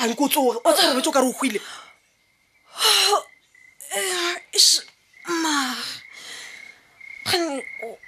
a nko tsoge o tsere botse o ka re o hwile ma gane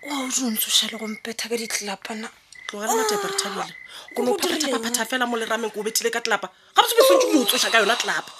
wa o dintsoša le gompetha ka ditlelapana tlogela matepe re thabile kono o phathaphatha fela mo lerameng ko o bethile ka tlelapa ga botse bosentse o tsoša ka yona tlelapa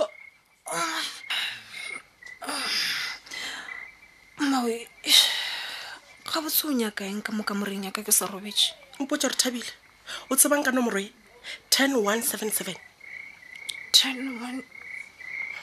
mmawe ga botse o nyaka eng ka mo kamoreng yaka ke sa robetse mpotsa re thabile o tsebang ka nomoro e ten one seven seven ten one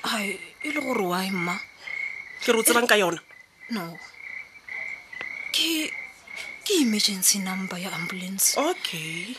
ai e le gore wa emma ke re o tsebang ka yona no ke ke emergency number ya ambulance okay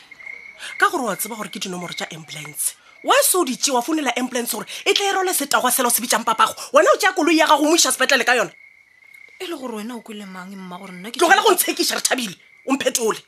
ka gore wa tseba gore ke dinomoro tša ambulance wa se o di tšewa founela ambulance gore e tla e role setagwa sela o se bitšang papago wena o tšea koloi ya gago mo iša sepetlele ka yone e le gore wena o kwele mang e mma gore nna ke tlogela go ntshekiša re thabile o mphetole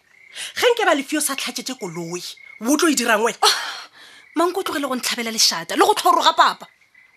ge nke ba lefio sa tlhatsetse koloi bo tlo e dirang wena ah, manko o tlogele go ntlhabela lešata le go tlhoroga papa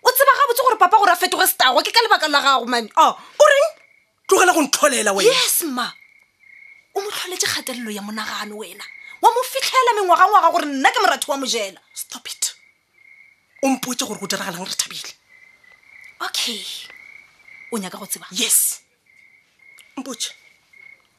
o tseba gabotse gore papa gore a fetoge setago ke ka lebaka la gago mane o o reng tlogela go ntlholela wena yes ma o mo tlholetse kgatelelo ya monagano wena wa mo fitlhela mengwagangwaga gore nna ke moratho wa mojela stop it o mpotse gore go diragalang re thabile okay o nyaka go tseba yes mpotše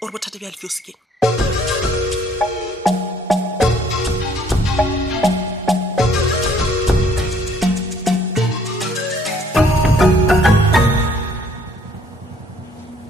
ore bothata bja lefeo sekeng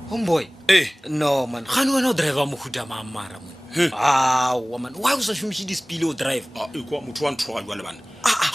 homeboy ee eh. no man gane wena o driver mohuta maamara mone aowa man wa o sa šomiše dispele o drive ah, ekwa motho wa nthogajwa lebana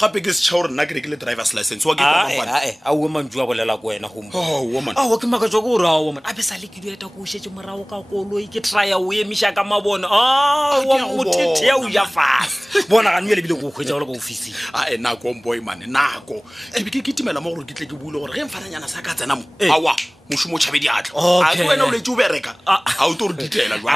gape ke setšha gore nna ke rekile driver's license wa ke aowe mantšu a bolela ko wena gomoaowa ke maka tswa ke gore ao mone a be sa le ke dueta ko ošetse morago ka koloi ke trya o emiša ka mabone awa mothethea o ja fase bona gane ele bile ko kgwetsa gole ka officing ae nako mboy mane nako ke be ke ketimela mo gore ke tle ke bule gore ge mfananyana sa ka tsena mo awa mošomo o tšhabe diatla Okay. a ke wena o letse o bereka Ah. ga o to re ditlela jwale.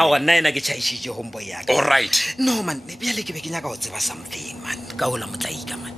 awa nna ena ke tšhaišitše homeboy yaka all right no man bjale ke be ke nyaka go tseba something man ka ola motlaika man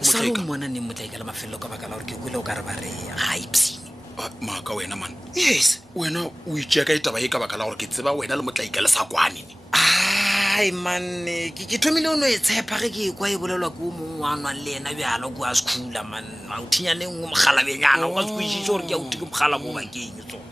sa o Motlaika? mmona neng motlaika le mafelelo ka baka la gore ke kwele o ka re ba re ga ipsene Ah, maaka wena man yes wena o itšea ka e taba e ka baka la gore ke tseba wena le motlaika le sa kwane ne ai manne ke ke thomile o no e tshepa ge ke kwa e bolelwa ke o mongwe wa nwang le ena bjalo ko a sekhula man mauthinyane nngwe mogala benyana o ka sekwešiše gore ke a uti ke mogala mo bakeng e tsone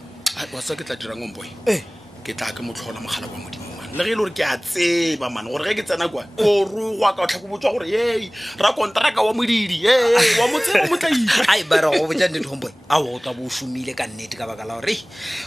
wa sa ke tla dirang omboy eh. ke tla ke motlhola mogala wa modimo man le ge e le gore ke a tseba man gore ge ke tsena kwa o rogwa ka otlhako botswa gore e ra kontraka wa modidi e wa motsebo mo tla itsa ai ba re go botsa nnete homeboy a o tla bo o šomile ka nnete ka baka la gore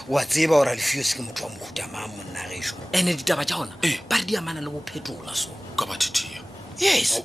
wa tseba gore alefio se ke motho wa mohuta mang monna gešo ande ditaba tša gona eh. ba re di amana le bophetola so ka bathethea yes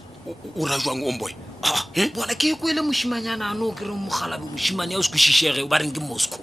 o ra jwang omboy ah, eh? bona ke ko ele mošimanyana ano ke re mogalabe mošimane ya o se kwešišege o ba reng ke moscow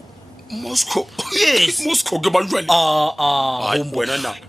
moscow yes moscow ke ba jwale ah, ah,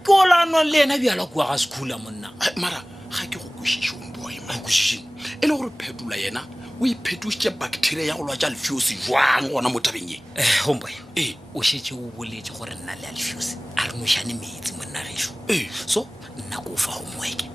ke olanwa le ena bjala kua ga sekhula monna eh, mara ga ke go kwešiše ompoema kwešiše e le gore phetola yena o iphetošitše bacteria ya go lwa tša alfiosi jwang gona mo tabeng ye eh, ompoe ee eh. o šetse o boletse gore nna le alfiosi a re nošane metsi monnageso ee eh. so nna ko fa homoeke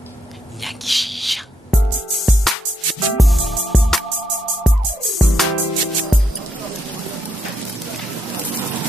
nyakišiša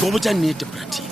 go botsa nnete brati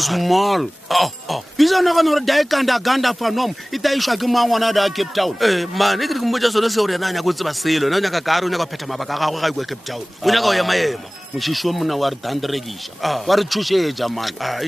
small oh, oh. bisa nagana gore da e kandaganda fanom e taišwa ke mang ona da cape town ee eh, mane ke di kumpotsa sone seo rena a nyako tseba selo ne o nyaka kare o nyaka go phetha mabaka a gagwe ga ikwa e cape town o nyaka go emaema ah, mošiši o mona wa re danderekiša ah. wa re thušeetša mane ah,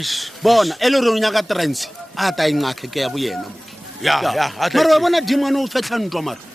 bona e le gore o nyaka transe a ta e ngakhe ke ya bo yena mare wa bona dimane o fetlha ntwa mare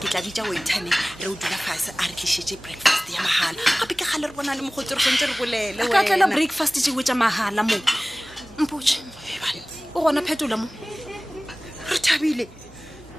ke tla bitša waitane re o dula fase a re tlišetse breakfast ya mahala gape ke gale re bona le mogotsi re tshwanetse re bolele ka tlela breakfast tšeo tša mahala mo mpotše o gona phetola mo re thabile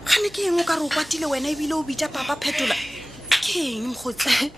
gane ke eng o ka re o kwatile wena ebile o bitša papa phetola ke eng mogotsi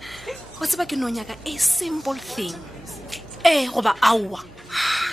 o tseba ke nonyaka a simple thing ee goba aowa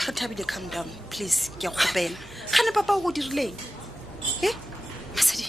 re thabile come down please ke a kgopela gane papa o go dirileng eh, masedi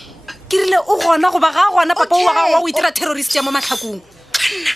ke rile o gona goba ga gona papa o wa gago wa go itira terrorist ya mo matlhakong kanna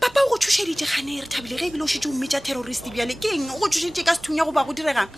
papa o go tshošeditše gane re thabile ge ebile o šetse omme tša terrorist bjale ke eng o go tshošeditše ka sethung ya goba go diregang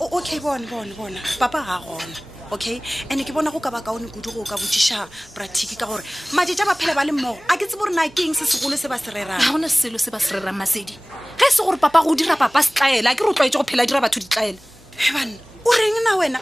okay bone bone bona papa ga gona okay and ke bona go ka ba kaone kudu go ka botšiša bratiki ka gore madi tša ba phela ba le mmogo a ke tse bore na keng se segolo se ba se rerang ga gona selo se ba se rerang masedi ge e se gore papa go dira papa setlaela ke re o tlwaetse go phela dira batho ditlaela banna o reng na wena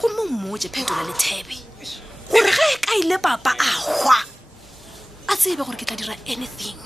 go mo mmotse phetola lethebe gore ge e ka ile papa a hwa a tsebe gore ke tla dira anything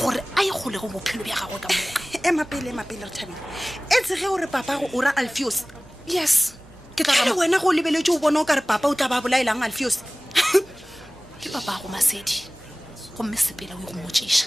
gore a e kgole go bophelo bja gagwe ka moka emapele emapele re thabile e tsege gore papa go ora alfios yes ke tla wena go lebeletse o bona o ka re papa o tla ba bolaelang alfios ke papago masedi gomme sepela o e go mmotsiša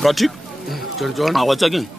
Pratik? John John. A go tswa keng?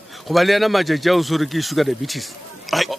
goba le yena matšatši a o swere ke sugar diabetes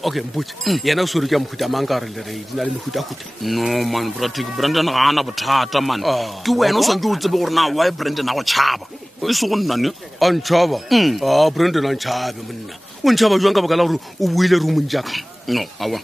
okay mpotse mm. yena o swere ke a mohuta mang ka gore lerei di na le mehutahuta no man bratic brandon ga ana bothata man ah. ke wena o swantse o tsebe gore na wy brandon a go tšhaba e se go nnane a ntšhaba mm. a ah, brandon a ntšhabe monna o ntšhaba jwang ka baka la gore o buile roomong jaaka no awa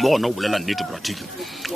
mo gona o bolela nnete bratiki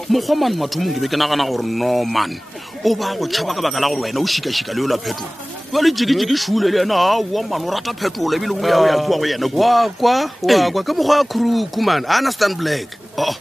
mokgwa mane mathomong ke be ke nagana gore norman o ba go tšhaba ka baka la gore wena o šikašika le yola phetola jale jikijiki šule le yena aowa mane o rata phetola ebile o ya kua go yena wakwa wakwa ke mokgwa wa khuruku mane a na stan black oh.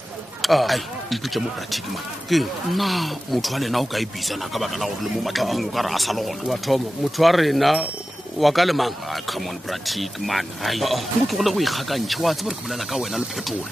Ah. ai mputse mo pratic ma ke nna motho wa lena o ka e bisana ka baka la gore le mo matlhakong o ka re a sa le gona wa thomo motho wa rena wa ka le mang ah, come on bratic man ai oh, oh. go tlogole go ikgakantšhe wa tseba re ke bolela ka wena le phetola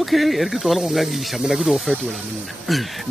okay e re ke tlogole go ngangisa mona ke di go fetola monna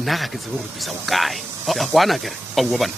nna ga ke tsebe gore bisa o kae oh, ya kwana kere aua bana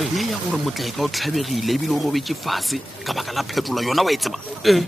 e ya gore motlaeka o tlhabegile ebile o robetse fase ka baka la phetola yona wa e tseba ee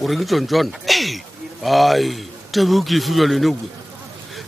o reng tson john ee ai tebe o ke e fiwa lene oe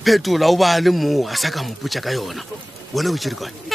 phetola o ba le moo a sa ka mpotsa ka yona wena o tšere kwane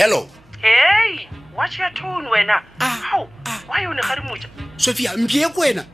Hello. hei watch your tone wena how why o ne ga di moja sophia mpie ko wena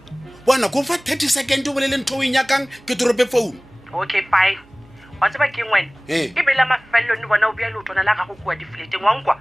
bona ko fa 30 second o bolele ntho o e nyakang ke torope phone okay fine wa tseba keng wena Eh. e bela mafelelo ne bona o bea leotwana la gago kua difleteng wa nkwa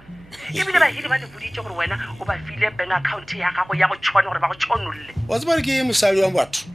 ebile bahiri ba ne boditse gore wena o ba file bank account ya gago ya go tšhone gore ba go tšhonolole wa tseba re ke mosadi wa batho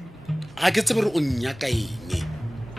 ga ke tsebe re o nnyaka eng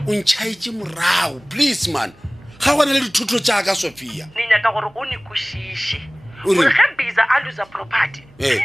o ntšhaetse morago please man ga gona le dithuto tša ka sophia ne nyaka gore o ne kwešiše O reng? gore ge bisa a losa property Eh.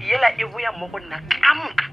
yela e boya mo go nna ka moka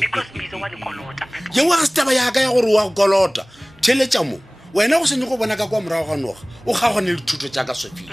because bisa wa ne kolota yeo ga se taba yaka ya gore wa go kolota theletša mo wena go senye go bona ka kwa morago ga noga o ga gone le thuto tša ka sofia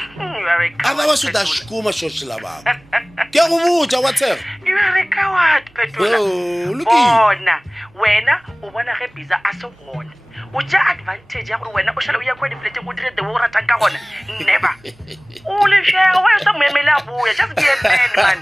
a ba ba sota shikoma shoshela babo ke ya go botsa wa tshega bona wena o bona ge bisa a se gona o ja advantage ya gore wena o šale o ya kwa dipleteng o dire the o ratang ka gona neba o lefšega wa sa moemele a boya just be a man man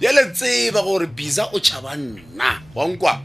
ya le tseba gore bisa o tšhaba nna wa nkwa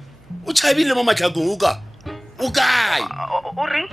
o tšhabile mo matlhakong o ka o kae o reng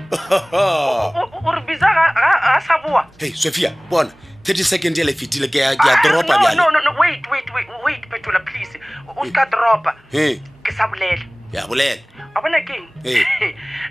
o re bisa ga sa boa hey sophia bona 30 second ya le fitile ke ya ke ya ah, dropa bjale no no no wait wait wait wait petola please o ska dropa he ke sa bolela ya bolela a bona keng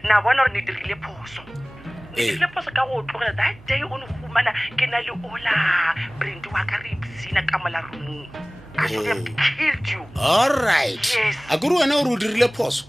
na bona re ne dirile phoso le poso ka go tlogela that day o ne gumana ke na le ola brand wa ka re ipsina ka mola romong allright a kore wena gore o dirile phoso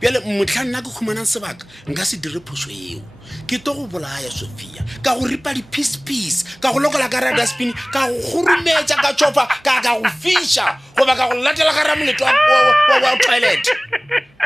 bjale motlha nna ke khumanang sebaka nka se dire phoso eo ke to go bolaya sophia ka go ripa di-piece piece ka go lokola ka radaspini ka go gorumetsa ka tšhofa ka ka go fiša goba ka go latela ka ramoletlo wa toilet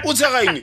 o tshega eng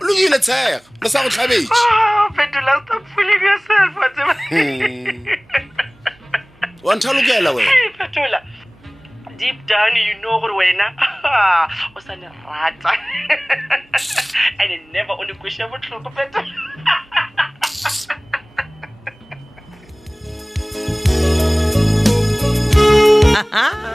lokile tshega le sa go tlhabetse oh, wa nthalokela wena Hey, fetola deep down you know gore wena o sa le rata and it never o le kweshe botlhoko fetola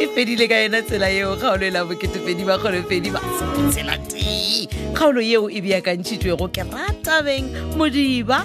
e fedile ka yena tsela yeo kgaolo e la boketepedi ba kgolopedi ba tsela tee kgaolo yeo e beakantšhitšwego ke ratabeng modiba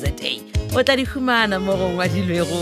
za o tla di humana mo go ngwadilwego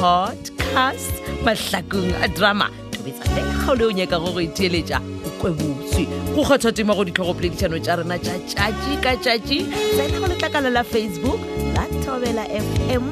podcast mahlakong a drama tobetsa le kgaolo o nyakago go itheeletša o kwe botswi go kgethwa tema go ditlhogopoledišano tša rena tša tšatši ka tšatši tsena go letlakala la facebook la thobela fm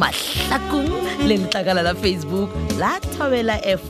mahlakong le letlakala la facebook la thobela fm